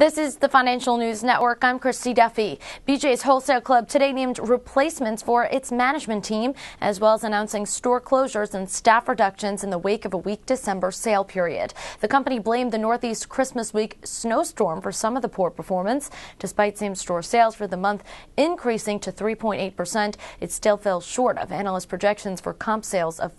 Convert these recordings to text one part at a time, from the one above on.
This is the Financial News Network. I'm Christy Duffy. BJ's Wholesale Club today named replacements for its management team, as well as announcing store closures and staff reductions in the wake of a weak December sale period. The company blamed the Northeast Christmas week snowstorm for some of the poor performance. Despite same store sales for the month increasing to 3.8%, it still fell short of analyst projections for comp sales of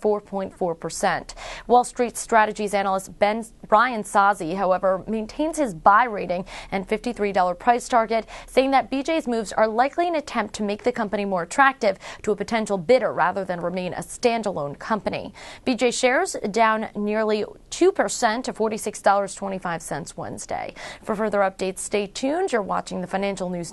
4.4%. Wall Street Strategies analyst Ben Brian Sozzi, however, maintains his buy rating and $53 price target, saying that BJ's moves are likely an attempt to make the company more attractive to a potential bidder rather than remain a standalone company. BJ shares down nearly 2% to $46.25 Wednesday. For further updates, stay tuned. You're watching the Financial News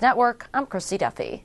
Network. I'm Christy Duffy.